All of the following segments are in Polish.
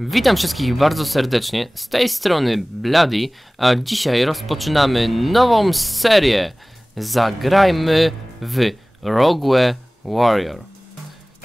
Witam wszystkich bardzo serdecznie, z tej strony Bloody, a dzisiaj rozpoczynamy nową serię. Zagrajmy w Rogue Warrior.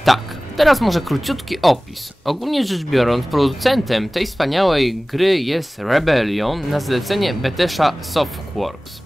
Tak, teraz może króciutki opis. Ogólnie rzecz biorąc, producentem tej wspaniałej gry jest Rebellion na zlecenie Bethesda Softworks.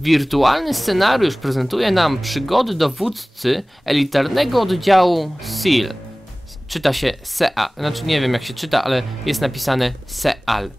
Wirtualny scenariusz prezentuje nam przygody dowódcy elitarnego oddziału SEAL. Czyta się SEA, znaczy nie wiem jak się czyta, ale jest napisane SEAL.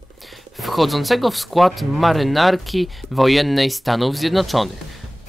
Wchodzącego w skład marynarki wojennej Stanów Zjednoczonych.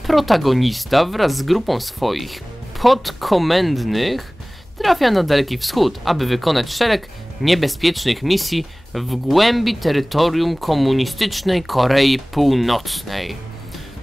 Protagonista wraz z grupą swoich podkomendnych trafia na Daleki Wschód, aby wykonać szereg niebezpiecznych misji w głębi terytorium komunistycznej Korei Północnej.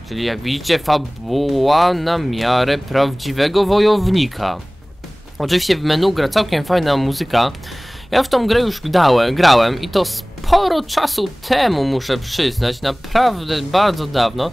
Czyli jak widzicie fabuła na miarę prawdziwego wojownika. Oczywiście w menu gra całkiem fajna muzyka. Ja w tą grę już dałem, grałem i to sporo czasu temu muszę przyznać, naprawdę bardzo dawno.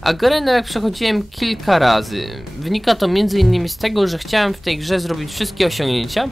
A grę jak przechodziłem kilka razy. Wynika to m.in. z tego, że chciałem w tej grze zrobić wszystkie osiągnięcia.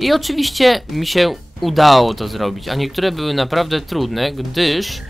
I oczywiście mi się udało to zrobić, a niektóre były naprawdę trudne, gdyż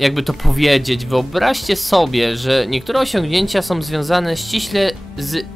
jakby to powiedzieć, wyobraźcie sobie, że niektóre osiągnięcia są związane ściśle z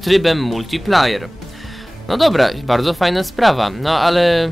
trybem multiplayer. No dobra, bardzo fajna sprawa, no ale...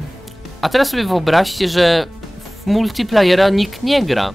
A teraz sobie wyobraźcie, że w multiplayera nikt nie gra.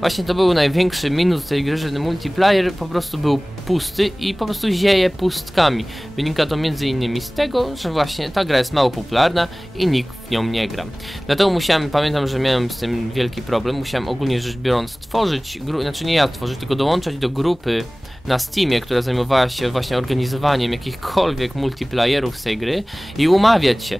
Właśnie to był największy minus tej gry, że multiplayer po prostu był pusty i po prostu zieje pustkami. Wynika to innymi z tego, że właśnie ta gra jest mało popularna i nikt w nią nie gra. Dlatego musiałem, pamiętam, że miałem z tym wielki problem, musiałem ogólnie rzecz biorąc tworzyć, znaczy nie ja tworzyć, tylko dołączać do grupy na Steamie, która zajmowała się właśnie organizowaniem jakichkolwiek multiplayerów z tej gry i umawiać się.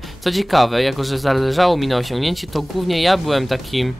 Co ciekawe, jako że zależało mi na osiągnięciu, to głównie ja byłem takim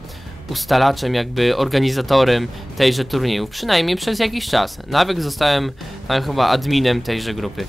ustalaczem, jakby organizatorem tejże turniejów, przynajmniej przez jakiś czas. Nawet zostałem tam chyba adminem tejże grupy.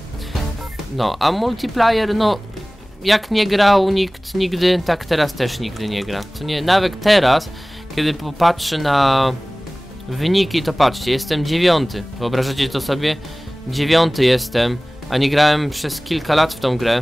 No, a multiplayer, no, jak nie grał nikt nigdy, tak teraz też nigdy nie gra. To nie, nawet teraz, kiedy popatrzy na wyniki, to patrzcie, jestem dziewiąty. Wyobrażacie to sobie? Dziewiąty jestem, a nie grałem przez kilka lat w tą grę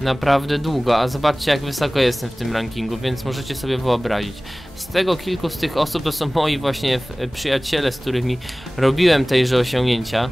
naprawdę długo, a zobaczcie jak wysoko jestem w tym rankingu, więc możecie sobie wyobrazić. Z tego kilku z tych osób to są moi właśnie przyjaciele, z którymi robiłem tejże osiągnięcia.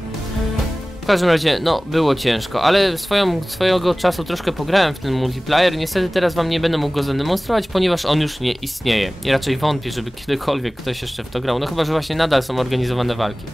W każdym razie, no, było ciężko, ale swoją, swojego czasu troszkę pograłem w ten multiplayer. Niestety teraz wam nie będę mógł go zademonstrować, ponieważ on już nie istnieje. I raczej wątpię, żeby kiedykolwiek ktoś jeszcze w to grał. No chyba, że właśnie nadal są organizowane walki.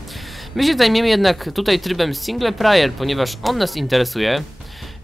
My się zajmiemy jednak tutaj trybem single player, ponieważ on nas interesuje.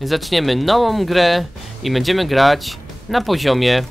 Zaczniemy nową grę i będziemy grać na poziomie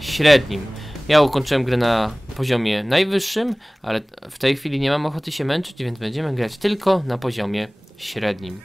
średnim. Ja ukończyłem grę na poziomie najwyższym, ale w tej chwili nie mam ochoty się męczyć, więc będziemy grać tylko na poziomie średnim.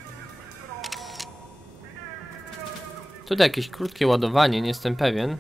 Tutaj jakieś krótkie ładowanie, nie jestem pewien.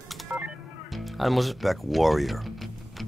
Ale może... Warrior.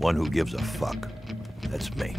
One who gives a fuck. That's me.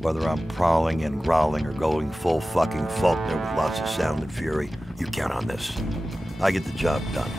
Whether I'm prowling and growling or going full fucking Faulkner with lots of sound and fury, You count on this. I get the job done.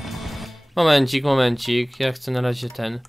Momencik, momencik. Ja chcę na razie ten...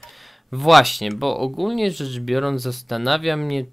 Właśnie, bo ogólnie rzecz biorąc zastanawia mnie,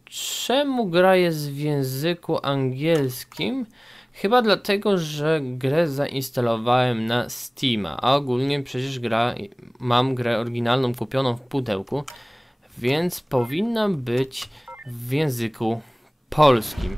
czemu gra jest w języku angielskim. Chyba dlatego, że grę zainstalowałem na Steama, a ogólnie przecież gra, mam grę oryginalną kupioną w pudełku, więc powinna być w języku polskim.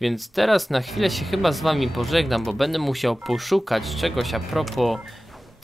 Więc teraz na chwilę się chyba z wami pożegnam, bo będę musiał poszukać czegoś a propos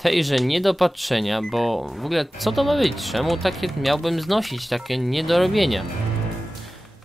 tejże niedopatrzenia, bo w ogóle co to ma być? Czemu takie miałbym znosić, takie niedorobienia?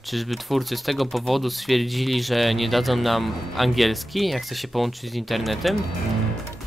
Czyżby twórcy z tego powodu stwierdzili, że nie dadzą nam angielski, jak chce się połączyć z internetem?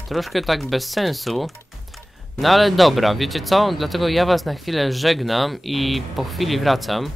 Troszkę tak bez sensu. No ale dobra, wiecie co? Dlatego ja was na chwilę żegnam i po chwili wracam.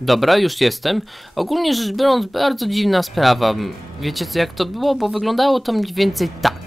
Dobra, już jestem. Ogólnie rzecz biorąc, bardzo dziwna sprawa. Wiecie co, jak to było? Bo wyglądało to mniej więcej tak.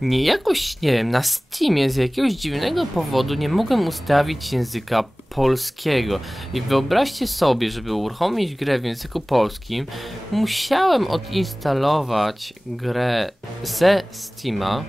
Nie jakoś, nie wiem, na Steamie z jakiegoś dziwnego powodu nie mogłem ustawić języka polskiego. I wyobraźcie sobie, żeby uruchomić grę w języku polskim, musiałem odinstalować grę ze Steama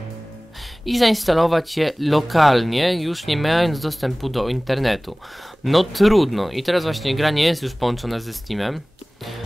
i zainstalować je lokalnie, już nie mając dostępu do internetu. No trudno. I teraz właśnie gra nie jest już połączona ze Steamem.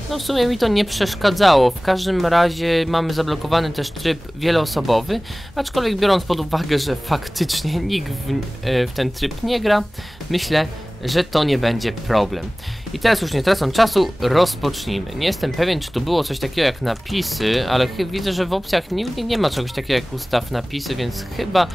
No w sumie mi to nie przeszkadzało. W każdym razie mamy zablokowany też tryb wieloosobowy, aczkolwiek biorąc pod uwagę, że faktycznie nikt w, e, w ten tryb nie gra, myślę, że to nie będzie problem. I teraz już nie tracąc czasu, rozpocznijmy. Nie jestem pewien, czy tu było coś takiego jak napisy, ale widzę, że w opcjach nigdy nie ma czegoś takiego jak ustaw napisy, więc chyba...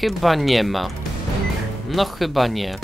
Chyba nie ma. No chyba nie.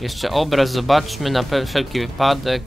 Jeszcze obraz zobaczmy na wszelki wypadek.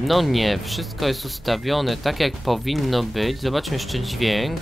No nie, wszystko jest ustawione tak jak powinno być. Zobaczmy jeszcze dźwięk.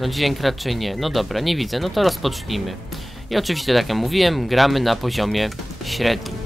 No dźwięk raczej nie. No dobra, nie widzę. No to rozpocznijmy. I oczywiście, tak jak mówiłem, gramy na poziomie średnim.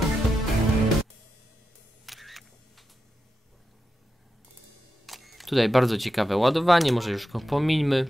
Tutaj bardzo ciekawe ładowanie, może już go pomińmy.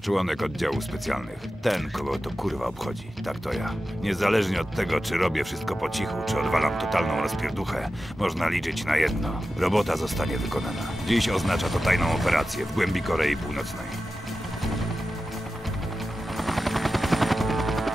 Członek oddziału specjalnych. Ten, kogo to kurwa obchodzi. Tak to ja. Niezależnie od tego, czy robię wszystko po cichu, czy odwalam totalną rozpierduchę, można liczyć na jedno. Robota zostanie wykonana. Dziś oznacza to tajną operację w głębi Korei Północnej.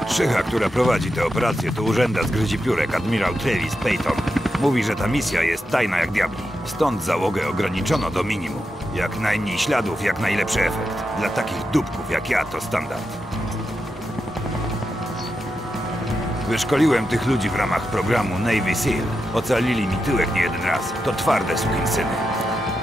Szycha, która prowadzi tę operację, to urzęda z gryzi piórek admirał Travis Payton. Mówi, że ta misja jest tajna jak diabli. Stąd załogę ograniczono do minimum. Jak najmniej śladów, jak najlepszy efekt. Dla takich dupków jak ja to standard. Wyszkoliłem tych ludzi w ramach programu Navy SEAL. Ocalili mi tyłek nie jeden raz. To twarde sukinsyny.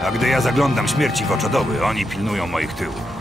A gdy ja zaglądam śmierci w oczodoły, oni pilnują moich tyłów.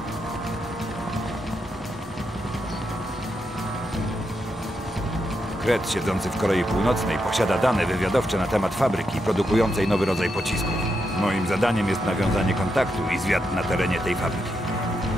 Kret siedzący w Korei Północnej posiada dane wywiadowcze na temat fabryki produkującej nowy rodzaj pocisków. Moim zadaniem jest nawiązanie kontaktu i zwiat na terenie tej fabryki.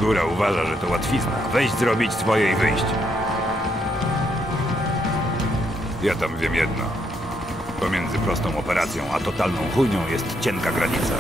Góra uważa, że to łatwizna. Wejść, zrobić swoje i wyjść. Ja tam wiem jedno. Pomiędzy prostą operacją a totalną chujnią jest cienka granica.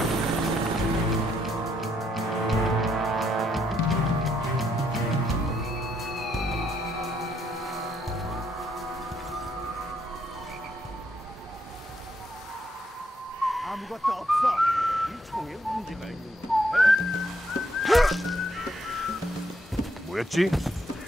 뭐였지?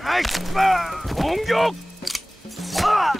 아이, 공격! 아!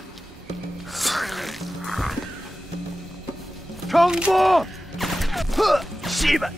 경고! 흐! 씨발!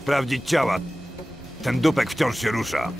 Sprawdzić ciała. Ten dupek wciąż się rusza.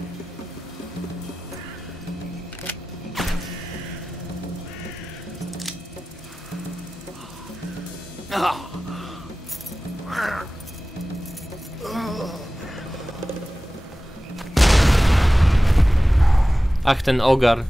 Ach, ten ogar.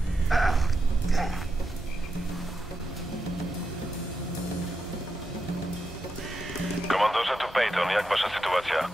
Komandorze, tu Peyton. Jak wasza sytuacja?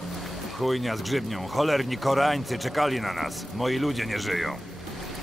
Chujnia z grzybnią. Cholerni Koreańcy czekali na nas. Moi ludzie nie żyją.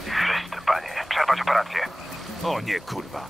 Chryste, panie. Przerwać operację. O nie, kurwa.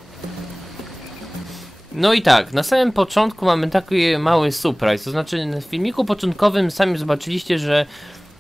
No i tak, na samym początku mamy taki mały surprise, to znaczy w filmiku początkowym sami zobaczyliście, że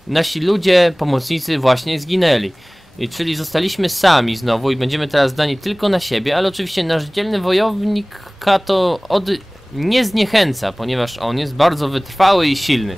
nasi ludzie, pomocnicy właśnie zginęli. I czyli zostaliśmy sami znowu i będziemy teraz zdani tylko na siebie, ale oczywiście nasz dzielny wojownik Kato od... nie zniechęca, ponieważ on jest bardzo wytrwały i silny.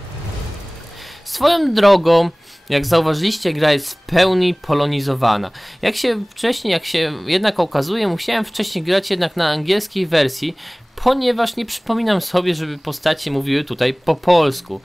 Swoją drogą, jak zauważyliście, gra jest w pełni polonizowana. Jak się wcześniej, jak się jednak okazuje, musiałem wcześniej grać jednak na angielskiej wersji, ponieważ nie przypominam sobie, żeby postacie mówiły tutaj po polsku.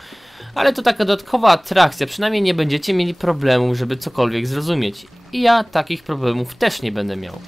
Ale to taka dodatkowa atrakcja, przynajmniej nie będziecie mieli problemu, żeby cokolwiek zrozumieć. I ja takich problemów też nie będę miał.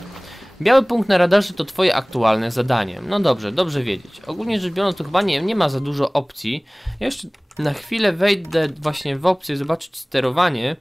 Biały punkt na radarze to twoje aktualne zadanie. No dobrze, dobrze wiedzieć. Ogólnie rzecz biorąc, to chyba nie, nie ma za dużo opcji. Ja jeszcze na chwilę wejdę właśnie w opcję zobaczyć sterowanie.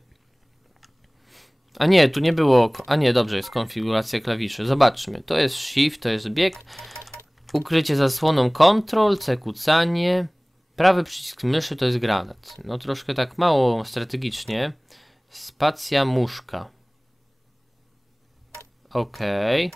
A nie, tu nie było. A nie, dobrze, jest konfiguracja klawiszy. Zobaczmy. To jest shift, to jest bieg. Ukrycie zasłoną control, C kucanie. Prawy przycisk myszy to jest granat. No troszkę tak mało strategicznie. Spacja muszka. Okej.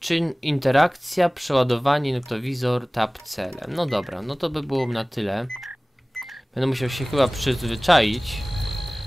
Czyn interakcja, przeładowanie, noktowizor, tab celem. No dobra, no to by było na tyle. Będę musiał się chyba przyzwyczaić.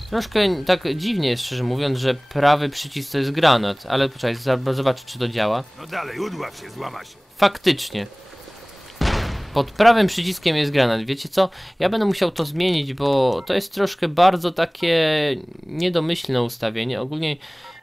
Troszkę tak dziwnie jest, szczerze mówiąc, że prawy przycisk to jest granat, ale poczekaj, zobaczę czy to działa. No dalej, udław się, złama się. Faktycznie. Pod prawym przyciskiem jest granat. Wiecie co? Ja będę musiał to zmienić, bo to jest troszkę bardzo takie niedomyślne ustawienie. Ogólnie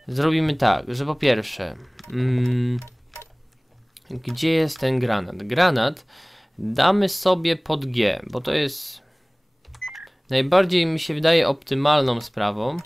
Zrobimy tak, że po pierwsze, mm, gdzie jest ten granat? Granat damy sobie pod G, bo to jest najbardziej mi się wydaje optymalną sprawą.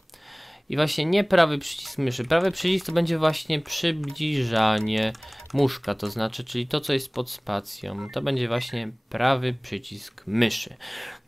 I właśnie nie prawy przycisk myszy. Prawy przycisk to będzie właśnie przybliżanie muszka, to znaczy, czyli to, co jest pod spacją. To będzie właśnie prawy przycisk myszy.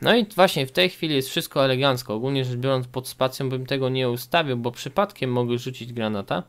No i właśnie w tej chwili jest wszystko elegancko. Ogólnie rzecz biorąc, pod spacją bym tego nie ustawił, bo przypadkiem mogę rzucić granata.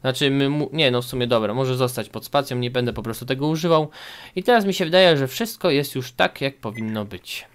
Znaczy, nie, no w sumie dobra, może zostać pod spacją, nie będę po prostu tego używał. I teraz mi się wydaje, że wszystko jest już tak, jak powinno być.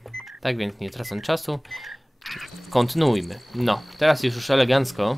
Tak więc nie tracąc czasu, kontynuujmy. No, teraz jest już elegancko.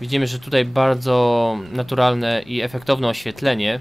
Widzimy, że tutaj bardzo naturalne i efektowne oświetlenie.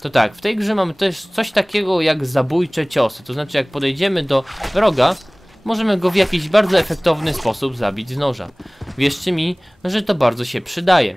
To tak, w tej grze mamy też coś takiego jak zabójcze ciosy. To znaczy, jak podejdziemy do wroga, możemy go w jakiś bardzo efektowny sposób zabić z noża. Wierzcie mi, że to bardzo się przydaje.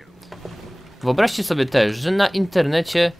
Wyobraźcie sobie też, że na internecie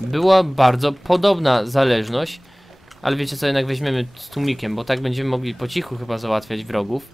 była bardzo podobna zależność, ale wiecie co, jednak weźmiemy z tłumikiem, bo tak będziemy mogli po cichu chyba załatwiać wrogów.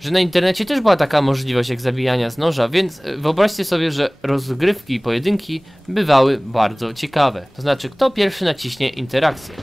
Że na internecie też była taka możliwość jak zabijania z noża, więc e, wyobraźcie sobie, że rozgrywki i pojedynki bywały bardzo ciekawe. To znaczy, kto pierwszy naciśnie interakcję.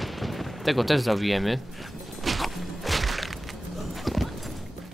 Tego też zabijemy.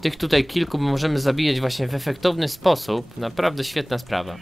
Tych tutaj kilku możemy zabijać właśnie w efektowny sposób. Naprawdę świetna sprawa.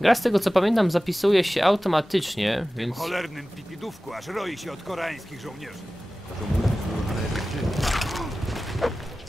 Gra z tego co pamiętam zapisuje się automatycznie, więc Cholernym pipidówku, aż roi się od koreańskich żołnierzy.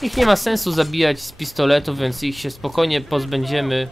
ich nie ma sensu zabijać z pistoletu, więc ich się spokojnie pozbędziemy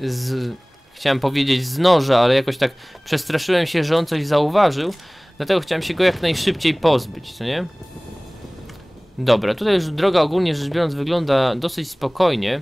z... Chciałem powiedzieć z noża, ale jakoś tak przestraszyłem się, że on coś zauważył, dlatego chciałem się go jak najszybciej pozbyć, co nie? Dobra, tutaj już droga ogólnie rzecz biorąc wygląda dosyć spokojnie.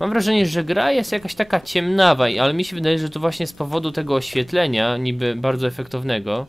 Mam wrażenie, że gra jest jakaś taka ciemnawa, ale mi się wydaje, że to właśnie z powodu tego oświetlenia, niby bardzo efektownego.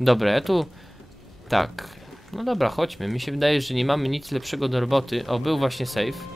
Dobra, ja tu... Tak. No dobra, chodźmy. Mi się wydaje, że nie mamy nic lepszego do roboty. O, był właśnie save.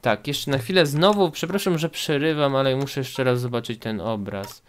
Tak, jeszcze na chwilę znowu, przepraszam, że przerywam, ale muszę jeszcze raz zobaczyć ten obraz.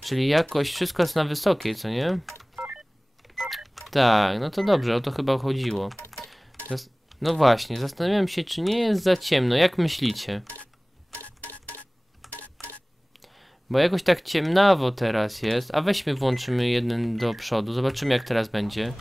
Czyli jakoś wszystko jest na wysokiej, co nie? Tak, no to dobrze, o to chyba chodziło. No właśnie, zastanawiam się, czy nie jest za ciemno, jak myślicie? Bo jakoś tak ciemnawo teraz jest, a weźmy włączymy jeden do przodu, zobaczymy jak teraz będzie.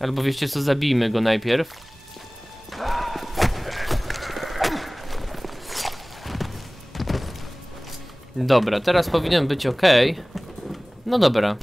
Albo wiecie co, zabijmy go najpierw. Dobra, teraz powinien być ok. No dobra.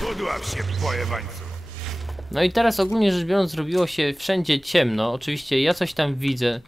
No i teraz ogólnie rzecz biorąc zrobiło się wszędzie ciemno. Oczywiście ja coś tam widzę.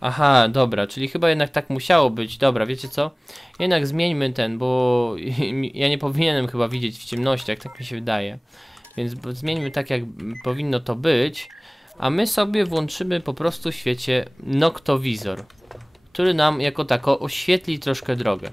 Aha, dobra, czyli chyba jednak tak musiało być. Dobra, wiecie co? Jednak zmieńmy ten, bo ja nie powinienem chyba widzieć w ciemnościach, tak mi się wydaje. Więc zmieńmy tak, jak powinno to być. A my sobie włączymy po prostu w świecie noktowizor, który nam jako tako oświetli troszkę drogę.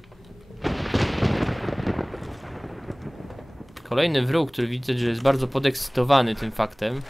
Kolejny wróg, który widzę, że jest bardzo podekscytowany tym faktem.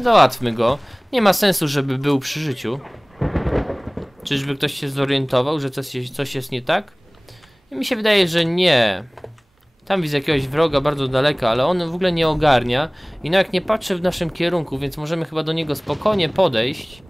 Załatwmy go. Nie ma sensu, żeby był przy życiu. Czyżby ktoś się zorientował, że coś jest, coś jest nie tak? I mi się wydaje, że nie. Tam widzę jakiegoś wroga bardzo daleko, ale on w ogóle nie ogarnia. I no jak nie patrzy w naszym kierunku, więc możemy chyba do niego spokojnie podejść.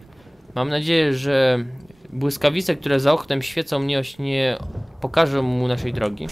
Mam nadzieję, że błyskawice, które za oknem świecą, nie, nie pokażą mu naszej drogi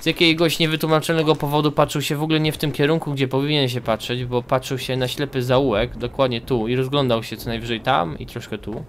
z jakiegoś niewytłumaczonego powodu patrzył się w ogóle nie w tym kierunku, gdzie powinien się patrzeć, bo patrzył się na ślepy zaułek, dokładnie tu i rozglądał się co najwyżej tam i troszkę tu.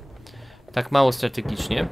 Tak mało strategicznie.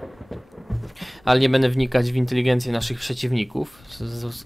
Ale nie będę wnikać w inteligencję naszych przeciwników.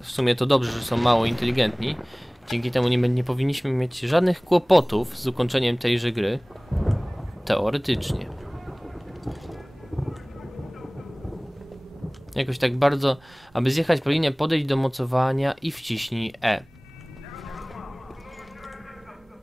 W sumie to dobrze, że są mało inteligentni. Dzięki temu nie, nie powinniśmy mieć żadnych kłopotów z ukończeniem tejże gry. Teoretycznie. Jakoś tak bardzo, aby zjechać po linię, podejdź do mocowania i wciśnij E.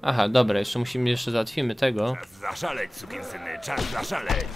Aha, dobra, jeszcze musimy, jeszcze załatwimy tego. Czas zaszaleć, sukinsyny, czas zaszaleć.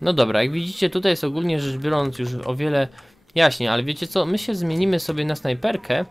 No dobra, jak widzicie tutaj jest ogólnie rzecz biorąc już o wiele jaśniej, ale wiecie co, my się zmienimy sobie na snajperkę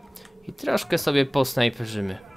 i troszkę sobie posnajperzymy.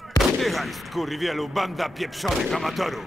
Dychaj, wielu banda pieprzonych amatorów!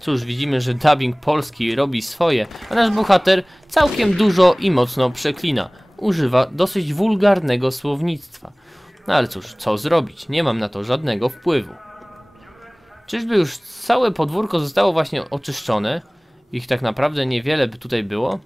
Cóż, widzimy, że dubbing polski robi swoje, a nasz bohater całkiem dużo i mocno przeklina. Używa dosyć wulgarnego słownictwa. No ale cóż, co zrobić? Nie mam na to żadnego wpływu. Czyżby już całe podwórko zostało właśnie oczyszczone? Ich tak naprawdę niewiele by tutaj było.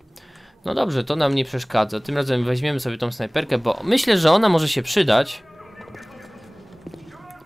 No dobrze, to nam nie przeszkadza. Tym razem weźmiemy sobie tą snajperkę, bo myślę, że ona może się przydać.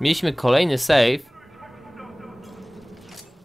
Mieliśmy kolejny save.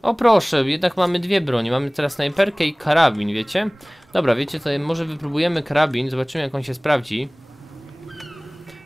O proszę, jednak mamy dwie bronie. Mamy teraz snajperkę i karabin, wiecie? Dobra, wiecie co, może wypróbujemy karabin, zobaczymy jak on się sprawdzi.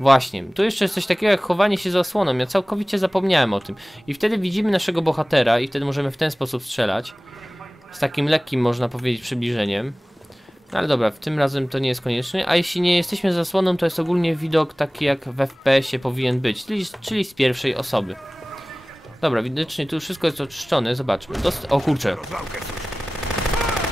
Właśnie, tu jeszcze jest coś takiego jak chowanie się za osłoną, ja całkowicie zapomniałem o tym. I wtedy widzimy naszego bohatera i wtedy możemy w ten sposób strzelać. Z takim lekkim, można powiedzieć, przybliżeniem. Ale dobra, w tym razem to nie jest konieczne, a jeśli nie jesteśmy za osłoną, to jest ogólnie widok taki jak w FPS-ie powinien być, czyli, czyli z pierwszej osoby. Dobra, widocznie tu wszystko jest oczyszczone, zobaczmy. Dost o kurczę.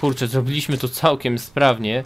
Kurczę, zrobiliśmy to całkiem sprawnie.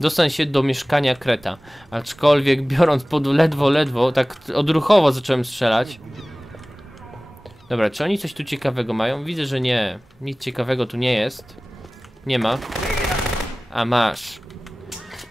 Dostań się do mieszkania Kreta. Aczkolwiek biorąc pod ledwo, ledwo, tak odruchowo zacząłem strzelać. Dobra, czy oni coś tu ciekawego mają? Widzę, że nie. Nic ciekawego tu nie jest. Nie ma. A masz.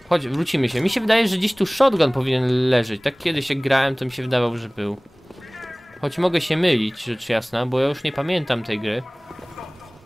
Chodź, wrócimy się. Mi się wydaje, że gdzieś tu shotgun powinien leżeć. Tak kiedyś jak grałem, to mi się wydawało, że był. Choć mogę się mylić, rzecz jasna, bo ja już nie pamiętam tej gry.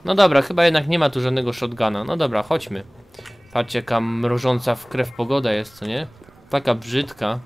No dobra, chyba jednak nie ma tu żadnego shotguna. No dobra, chodźmy. Patrzcie, jaka mrożąca w krew pogoda jest, co nie? Taka brzydka.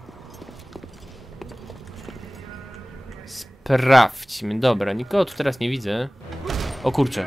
Sprawdźmy. Dobra, nikogo tu teraz nie widzę. O kurczę.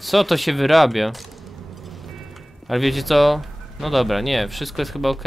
Co to się wyrabia? Ale wiecie co? No dobra, nie, wszystko jest chyba ok.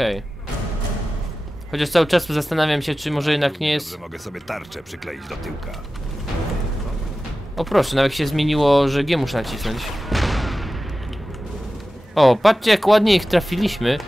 Chociaż cały czas zastanawiam się, czy może jednak nie jest... Dobrze, mogę sobie tarczę przykleić do tyłka. O proszę, nawet się zmieniło, że G muszę nacisnąć. O, patrzcie jak ładnie ich trafiliśmy.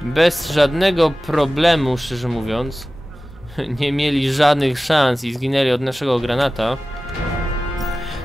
Bez żadnego problemu, szczerze mówiąc. Nie mieli żadnych szans i zginęli od naszego granata.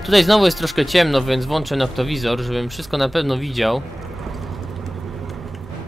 Tutaj znowu jest troszkę ciemno, więc włączę noktowizor, żebym wszystko na pewno widział.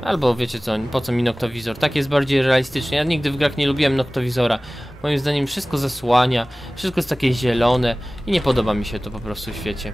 Albo wiecie co, po co mi noktowizor? Tak jest bardziej realistycznie. Ja nigdy w grach nie lubiłem noktowizora. Moim zdaniem wszystko zasłania, wszystko jest takie zielone i nie podoba mi się to po prostu w świecie.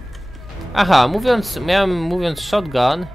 Aha, mówiąc, miałem mówiąc shotgun,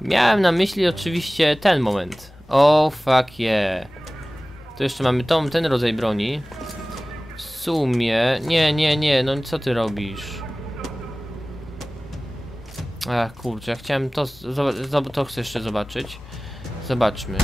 miałem na myśli oczywiście ten moment. Oh fuck yeah. Tu jeszcze mamy tą, ten rodzaj broni. Sumie, nie, nie, nie, no co ty robisz? Ach kurczę, ja chciałem to, to chcę jeszcze zobaczyć. Zobaczmy.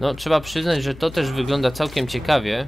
No, trzeba przyznać, że to też wygląda całkiem ciekawie.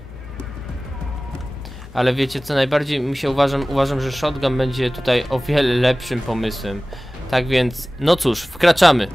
Ale wiecie co, najbardziej mi się uważam, uważam, że shotgun będzie tutaj o wiele lepszym pomysłem. Tak więc, no cóż, wkraczamy.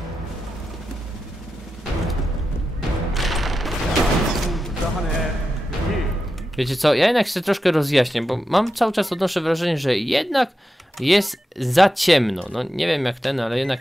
Wiecie co, ja jednak chcę troszkę rozjaśnić, bo mam cały czas odnoszę wrażenie, że jednak jest za ciemno. No nie wiem jak ten, ale jednak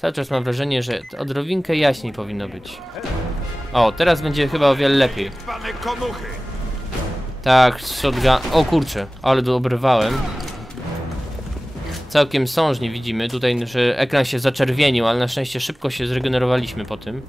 cały czas mam wrażenie, że odrobinkę jaśniej powinno być. O, teraz będzie chyba o wiele lepiej. Tak, shotgun... O kurczę, ale to. Całkiem sążnie widzimy tutaj, że ekran się zaczerwienił, ale na szczęście szybko się zregenerowaliśmy po tym.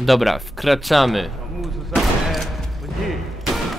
Dobra, wkraczamy.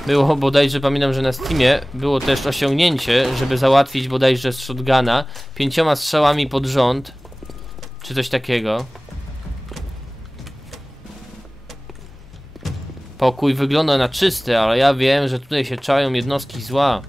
Było bodajże, pamiętam, że na Steamie było też osiągnięcie, żeby załatwić bodajże z shotguna pięcioma strzałami pod rząd. Czy coś takiego. Pokój wygląda na czysty, ale ja wiem, że tutaj się czają jednostki zła.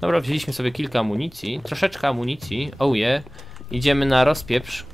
Dobra, wzięliśmy sobie kilka amunicji. Troszeczkę amunicji. Oh yeah. Idziemy na rozpieprz.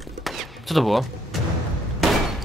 Co to było?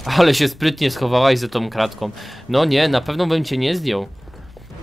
Ale się sprytnie schowałaś za tą kratką. No nie, na pewno bym cię nie zdjął.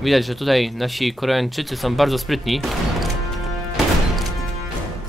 Widać, że tutaj nasi Koreańczycy są bardzo sprytni.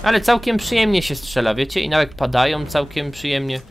Ale całkiem przyjemnie się strzela, wiecie? I nawet padają całkiem przyjemnie.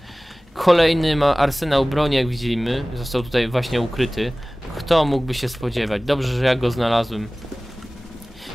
Kolejny ma arsenał broni, jak widzimy. Został tutaj właśnie ukryty. Kto mógłby się spodziewać? Dobrze, że ja go znalazłem.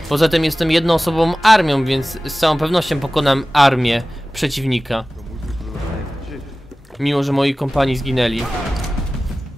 Poza tym jestem jednoosobową armią, więc z całą pewnością pokonam armię przeciwnika. Mimo, że moi kompani zginęli.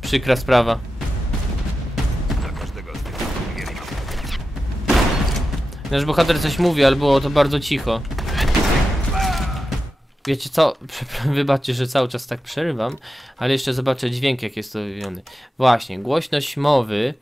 Przykra sprawa. Nasz bohater coś mówi, ale było to bardzo cicho. Wiecie co? Wybaczcie, że cały czas tak przerywam, ale jeszcze zobaczę dźwięk, jak jest to robiony. Właśnie, głośność mowy.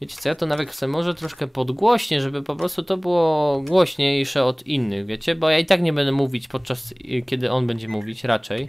Wiecie co, ja to nawet chcę może troszkę podgłośnie, żeby po prostu to było głośniejsze od innych, wiecie? Bo ja i tak nie będę mówić podczas, y, kiedy on będzie mówić raczej.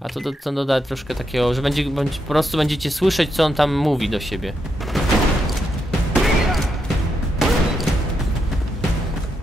A to, to, to doda troszkę takiego, że będzie, bądź, po prostu będziecie słyszeć, co on tam mówi do siebie.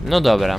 No dobra.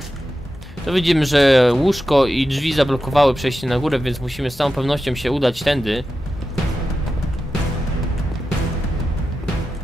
To widzimy, że łóżko i drzwi zablokowały przejście na górę, więc musimy z całą pewnością się udać tędy.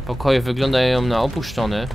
Pokoje wyglądają na opuszczone.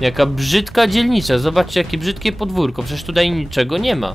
Jaka brzydka dzielnica. Zobaczcie, jakie brzydkie podwórko. Przecież tutaj niczego nie ma.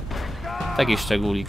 Taki szczególik.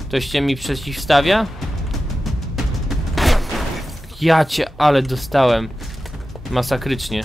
Ktoś się mi przeciwstawia? Ja cię, ale dostałem. Masakrycznie.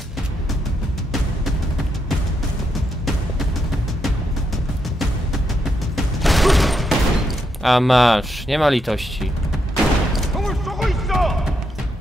A masz, nie ma litości.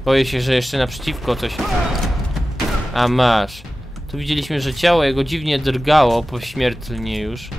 Boję się, że jeszcze naprzeciwko coś... A masz. Tu widzieliśmy, że ciało jego dziwnie drgało pośmiertelnie już.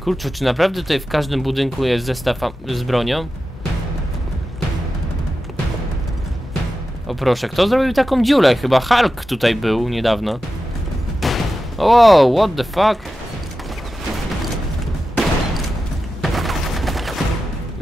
Kurczę, czy naprawdę tutaj w każdym budynku jest zestaw z bronią? O proszę, kto zrobił taką dziurę? Chyba Hulk tutaj był niedawno. O, what the fuck?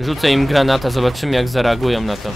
Rzucę im granata, zobaczymy jak zareagują na to.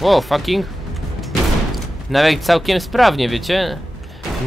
Wow, fucking. Nawet całkiem sprawnie, wiecie?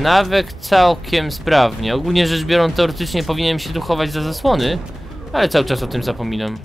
Nawet całkiem sprawnie. Ogólnie rzecz biorąc, teoretycznie powinienem się tu chować za zasłony, ale cały czas o tym zapominam.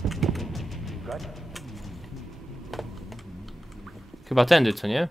Chyba tędy, co nie?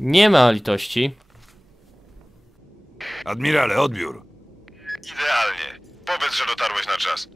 Nie ma litości. Admirale, odbiór. Idealnie. Powiedz, że dotarłeś na czas.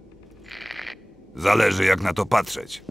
Zależy jak na to patrzeć.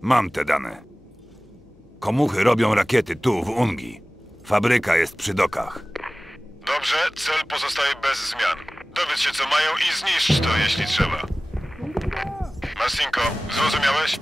Mam te dane. Komuchy robią rakiety tu, w Ungi. Fabryka jest przy dokach. Dobrze, cel pozostaje bez zmian. Dowiedz się, co mają i zniszcz to, jeśli trzeba. Marcinko, zrozumiałeś?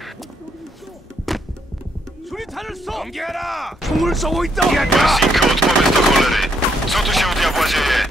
Marcinko, odpowiedz do cholery! Co tu się u diabła dzieje?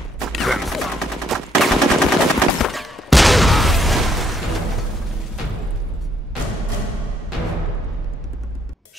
Zemsta.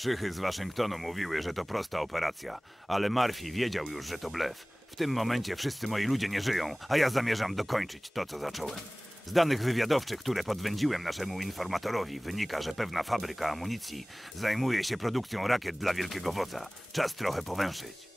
Szychy z Waszyngtonu mówiły, że to prosta operacja, ale Murphy wiedział już, że to blef. W tym momencie wszyscy moi ludzie nie żyją, a ja zamierzam dokończyć to, co zacząłem. Z danych wywiadowczych, które podwędziłem naszemu informatorowi, wynika, że pewna fabryka amunicji zajmuje się produkcją rakiet dla Wielkiego Wodza. Czas trochę powęszyć.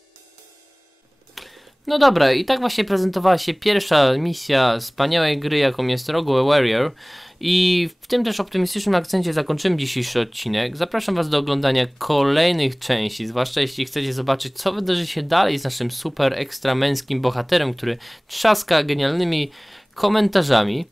No dobra, i tak właśnie prezentowała się pierwsza misja wspaniałej gry, jaką jest Rogue Warrior. I w tym też optymistycznym akcencie zakończymy dzisiejszy odcinek. Zapraszam Was do oglądania kolejnych części, zwłaszcza jeśli chcecie zobaczyć, co wydarzy się dalej z naszym super ekstra męskim bohaterem, który trzaska genialnymi komentarzami.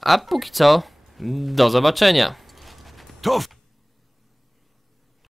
A póki co, do zobaczenia.